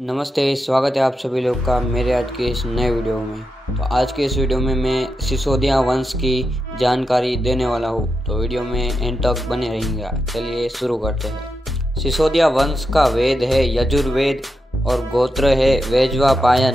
नमस्ते, स्वागत है आप सभी लोग का मेरे आज के इस नए वीडियो में। तो आज के इस वीडियो में मैं सिसोदिया वंश की जानकारी देने वाला हूँ। तो वीडियो में एंड तक बने रहेंगे चलिए शुरू करते हैं। सिसोदिया वंश का वेद है यजुर्वेद और गोत्र है वेजवा पायन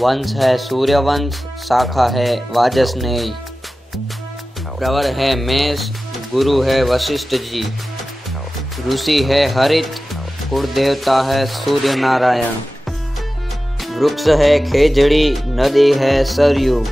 वंश है सूर्यवंश, शाखा है वाजस्नेय। प्रवर है मेष, गुरु है वशिष्ठ जी ऋषि है हरित कुल देवता है सूर्य नारायण वृक्ष है खेजड़ी, नदी है सरयू।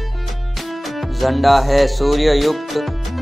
झंडा है सूर्य युक्त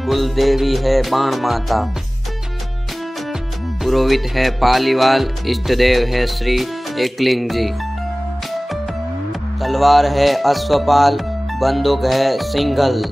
कुल देवी है बाण माता पुरोहित है पालीवाल इष्ट देव है श्री एकलिंग जी। तलवार है अश्वपाल, बंदूक है सिंघल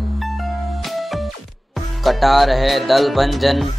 कटार है दल भंजन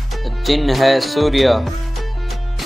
चिन्ह है सूर्य।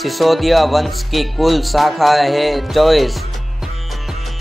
सिसोदिया वंश की कुल शाखा है चौबीस।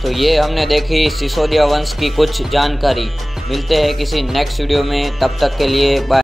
तो ये हमने देखी सिसोदिया वंश की कुछ जानकारी। मिलते हैं किसी नेक्स्ट वीडियो में। तब तक के लिए बाय